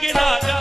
कि राजा